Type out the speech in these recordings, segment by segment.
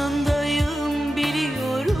yanındayım biliyorum.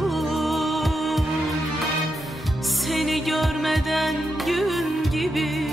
Seni görmeden gün gibi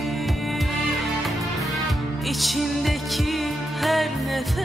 İçimdeki her nefes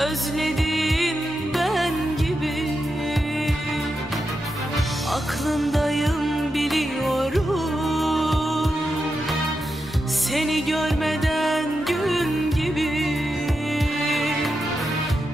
Özlediğin ben gibi. Aklındayım biliyorum. Seni görmeden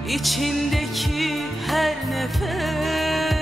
İçindeki her nefes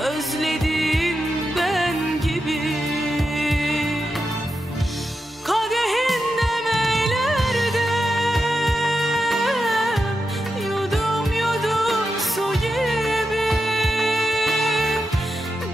Özlediğim ben gibi. Kadehinde meylerden Yudum yudum su gibi.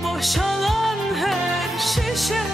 Boşalan her şişe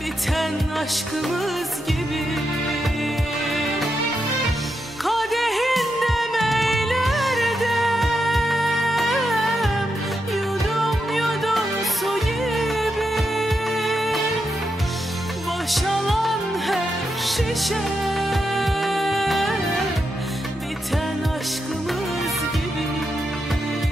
Biten aşkımız gibi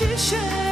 her şişe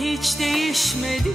hiç değişmedi.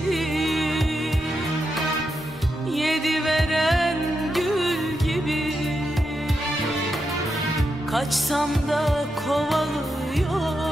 Yedi veren gül gibi. Kaçsam da kovalıyor.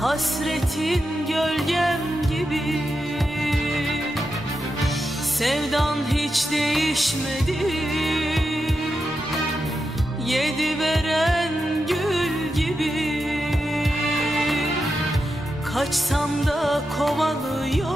Hasretin gölgem gibi. Sevdan hiç değişmedi Kaçsam da kovalıyor.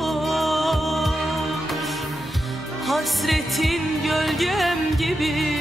Hasretin gölgem gibi.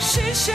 Şişe.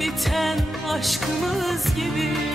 Biten aşkımız gibi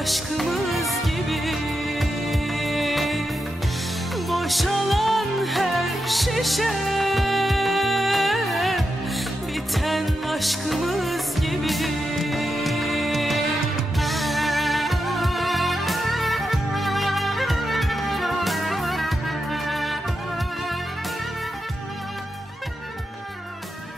aşkımız